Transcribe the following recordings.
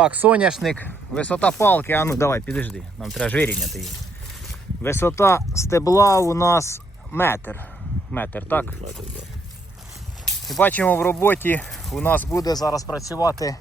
Так, соняшник, висота палки, а ну давай, підожди, нам треба ж вирівняти її. Висота стебла у нас метр. Метр, так? І бачимо в роботі у нас буде зараз працювати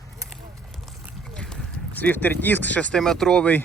свіфтер-диск 6-метровий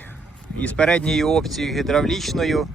із передньою опцією гідравлічною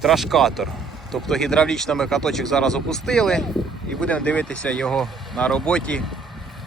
трашкатор. Тобто гідравлічно ми каточок зараз опустили і будемо дивитися його на роботі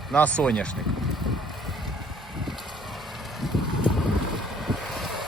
на соняшник.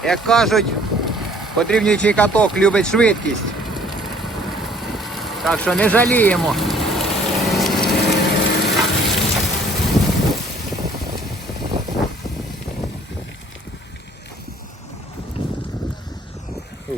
Як кажуть, подрівнюючий каток любить швидкість. Так що не жаліємо.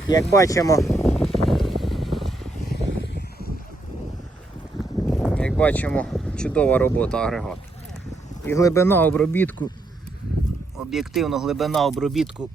Як бачимо, як бачимо, чудова робота агрегат. І глибина обробітку, об'єктивно глибина обробітку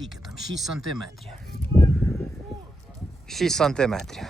скільки там, 6 сантиметрів. 6 сантиметрів.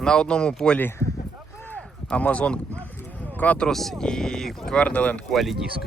На одному полі Amazon Катрос і Квернеленд Disc.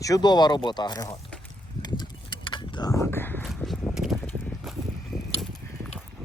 Чудова робота агрегат. Так.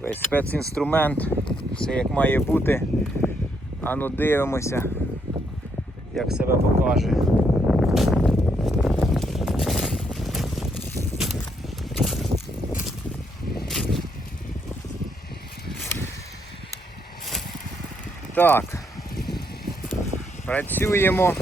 Весь спецінструмент, все як має бути. А ну дивимося, як себе покаже. Так. Працюємо.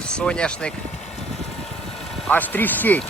Соняшник аж тріщить.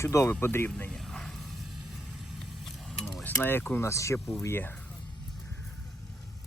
Чудове подрібнення. На яку у нас щепув є.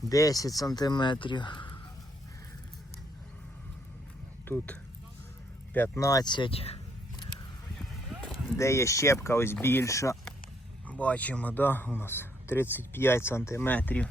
10 сантиметрів. Тут 15. Де є щепка ось більша. Бачимо, да? У нас 35 сантиметрів.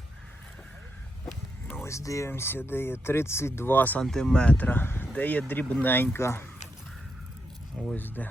Ну, Ось дивимося, де є 32 сантиметра. Де є дрібненька. Ось де.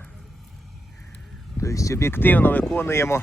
Тобто об'єктивно виконуємо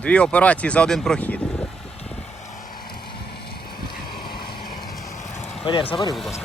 дві операції за один прохід. Валер, забери, будь ласка.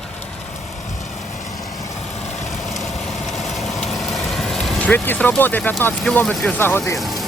Швидкість роботи 15 км за годину.